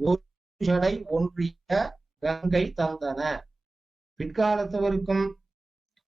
ஒரு ஜடை ஒன்றிய கங்கை தந்தன. பிற்காலத்தவருக்கும்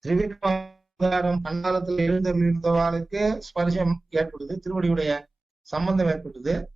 திரிவிக்ரமம் பண்டாலத்தில் எழுந்தருளிருந்தவாளுக்கு ஸ்பர்சம் ஏற்பட்டது திருவடியுடைய சம்பந்தம் ஏற்பட்டது.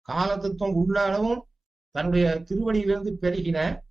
காலத்துவம் உள்ளளவும் தன்னுடைய திருவடியிலிருந்து பெருகின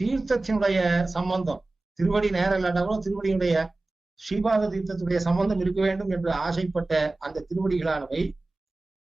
தீர்த்தத்தினுடைய சம்பந்தம். திருவடி நேரம் இல்லாட்டாலும் திருவடியுடைய ஸ்ரீபாத தீர்த்தத்துடைய சம்பந்தம் இருக்க வேண்டும் என்று ஆசைப்பட்ட அந்த திருவடிகளானவை.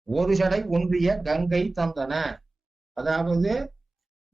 ஒரு சடை ஒன்றிய கங்கை தந்தன. அதாவது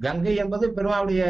கங்கை என்பது பெருமாளுடைய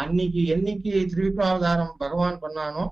அன்னைக்கு என்னைக்கு திருவிக்ரமாவதாரம் பகவான் பண்ணானோ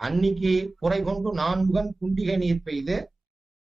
அன்னைக்கு குறை கொண்டு நான்முகன் குண்டிகை நீர் பெய்து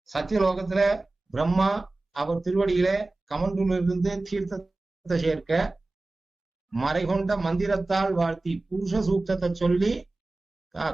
சத்தியலோகத்துல பிரம்மா அவர் திருவடியில கமண்டூலிருந்து தீர்த்தத்தை சேர்க்க மறைகொண்ட மந்திரத்தால் வாழ்த்தி புருஷ சூக்தத்தை சொல்லி க-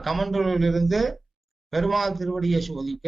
பெருமாள் திருவடியை சோதிக்க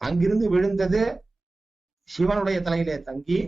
அங்கிருந்து விழுந்தது சிவனுடைய தலையிலே தங்கி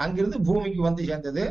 அங்கிருந்து பூமிக்கு வந்து சேர்ந்தது.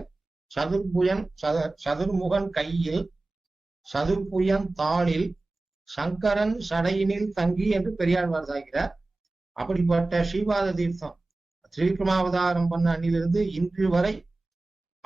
சதுர்புயன் சத சதுர்முகன் கையில் சதுர்புயன் தாளில் சங்கரன் சடையினில் தங்கி என்று பெரியாழ்வார் சாகிறார் அப்படிப்பட்ட ஸ்ரீபாத தீர்த்தம் ஸ்ரீகிருமாவதாரம் பண்ண அன்னிலிருந்து இன்று வரை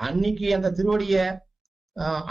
அன்னைக்கு அந்த திருவடிய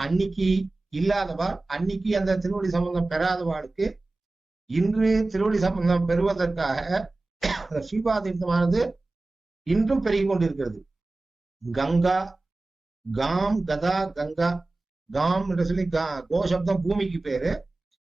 அன்னைக்கு இல்லாதவாள் அன்னைக்கு அந்த திருவடி சம்பந்தம் பெறாதவாளுக்கு இன்று திருவடி சம்பந்தம் பெறுவதற்காக ஸ்ரீபாத தீர்த்தமானது இன்றும் பெருகிக் கொண்டிருக்கிறது. கங்கா காம் கதா கங்கா. காம் என்று சொல்லி கா- கோ சப்தம் பூமிக்கு பேரு.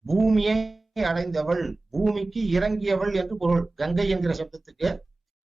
பூமியை அடைந்தவள் பூமிக்கு இறங்கியவள் என்று பொருள். கங்கை என்கிற சப்தத்துக்கு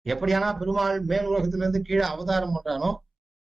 எப்படியானா பெருமாள் மேல் உலகத்திலிருந்து கீழே அவதாரம் பண்றானோ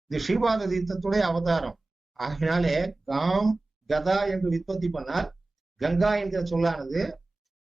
இது ஸ்ரீபாத தீர்த்தத்துடைய அவதாரம். ஆகினாலே காம் கதா என்று விற்பத்தி பண்ணால் கங்கா என்கிற சொல்லானது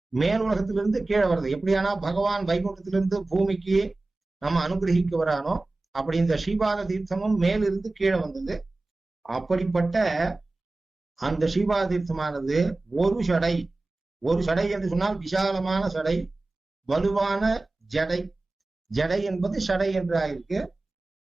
மேல் உலகத்திலிருந்து கீழே வருது. எப்படியானா பகவான் வைகுண்டத்திலிருந்து பூமிக்கு நம்ம அனுகிரகிக்க வரானோ அப்படி இந்த ஸ்ரீபாத தீர்த்தமும் மேலிருந்து கீழே வந்தது. அப்படிப்பட்ட அந்த ஸ்ரீபாத தீர்த்தமானது ஒரு சடை ஒரு சடை என்று சொன்னால் விசாலமான சடை வலுவான ஜடை. ஜடை என்பது சடை என்று ஆயிருக்கு.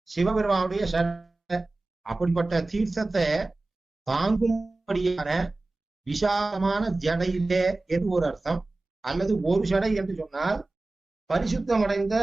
சிவபெருமானுடைய சடை. அப்படிப்பட்ட தீர்த்தத்தை தாங்கும்படியான விசாலமான ஜடையிலே என்று ஒரு அர்த்தம். அல்லது ஒரு சடை என்று சொன்னால் பரிசுத்தமடைந்த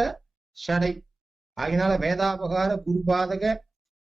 சடை. ஆகினால வேதாபகார குருபாதக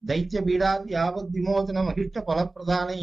தைத்திய பீடாதி யாவத் விமோசன மகிஷ்ட பலப்பிரதானை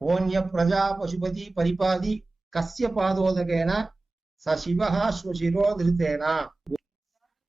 கோன்ய பிரஜா பசுபதி பரிபாதி கசிய பாதோதகேன ச சிவகா ஸ்வசிரோ திருத்தேனா.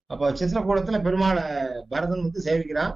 அப்ப சித்திரக்கூடத்துல பெருமாளை பரதன் வந்து சேவிக்கிறான்.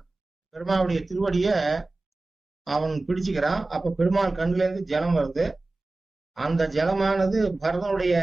பெருமாளுடைய திருவடிய அவன் பிடிச்சுக்கிறான். அப்ப பெருமாள் கண்ணுல இருந்து ஜலம் வருது. அந்த ஜலமானது பரதனுடைய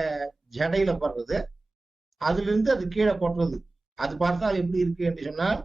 ஜடையில படுறது. அதுல இருந்து அது கீழே கொட்டுறது. அது பார்த்தால் எப்படி இருக்கு என்று சொன்னால்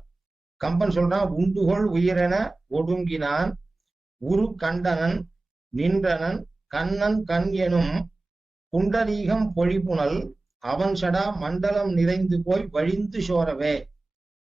கம்பன் சொல்றான் உண்டுகோள் உயிரென ஒடுங்கினான் உரு கண்டனன் நின்றனன் கண்ணன் கண் எனும் குண்டரீகம் பொழிப்புணல் அவன் சடா மண்டலம் நிறைந்து போய் வழிந்து சோரவே.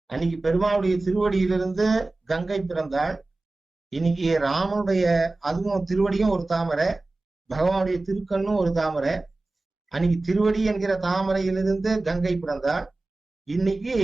அன்னைக்கு பெருமாளுடைய திருவடியிலிருந்து கங்கை பிறந்தாள். இன்னைக்கு ராமனுடைய அதுவும் திருவடியும் ஒரு தாமரை பகவானுடைய திருக்கண்ணும் ஒரு தாமரை. அன்னைக்கு திருவடி என்கிற தாமரையிலிருந்து கங்கை பிறந்தாள். இன்னைக்கு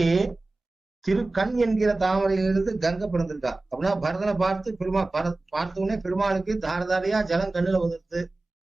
திருக்கண் என்கிற தாமரையிலிருந்து கங்கை பிறந்திருக்கா. அப்படின்னா பரதனை பார்த்து பெருமா பர பார்த்த உடனே பெருமாளுக்கு தாரதாரியா ஜலம் கண்ணுல வந்துருது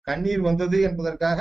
கண்ணீர் வந்தது என்பதற்காக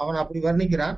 அவன் அப்படி வர்ணிக்கிறான்.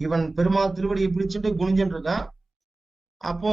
இவன் பெருமாள் திருவடியை பிடிச்சிட்டு குனிஞ்சுட்டு இருக்கான். அப்போ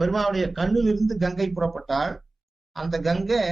பெருமாளுடைய கண்ணில் இருந்து கங்கை புறப்பட்டாள். அந்த கங்கை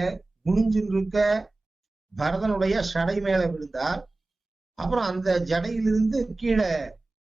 குனிஞ்சுட்டு இருக்க பரதனுடைய சடை மேல விழுந்தால் அப்புறம் அந்த ஜடையிலிருந்து கீழே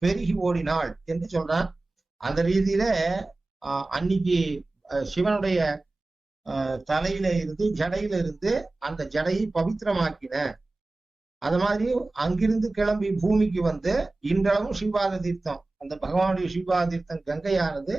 பெருகி ஓடினாள் என்று சொல்றான் அந்த ரீதியில ஆஹ், அன்னைக்கு சிவனுடைய தலையில இருந்து ஜடையில இருந்து அந்த ஜடையை பவித்திரமாக்கின. அது மாதிரி அங்கிருந்து கிளம்பி பூமிக்கு வந்து இன்றளவும் ஸ்ரீபாத தீர்த்தம் அந்த பகவானுடைய ஸ்ரீபாத தீர்த்தம் கங்கையானது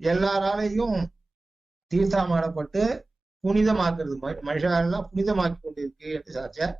எல்லாராலையும் தீர்த்தமாடப்பட்டு புனிதமாக்குறது. ம- புனிதமாக்கி கொண்டிருக்கு என்று சாச்சார்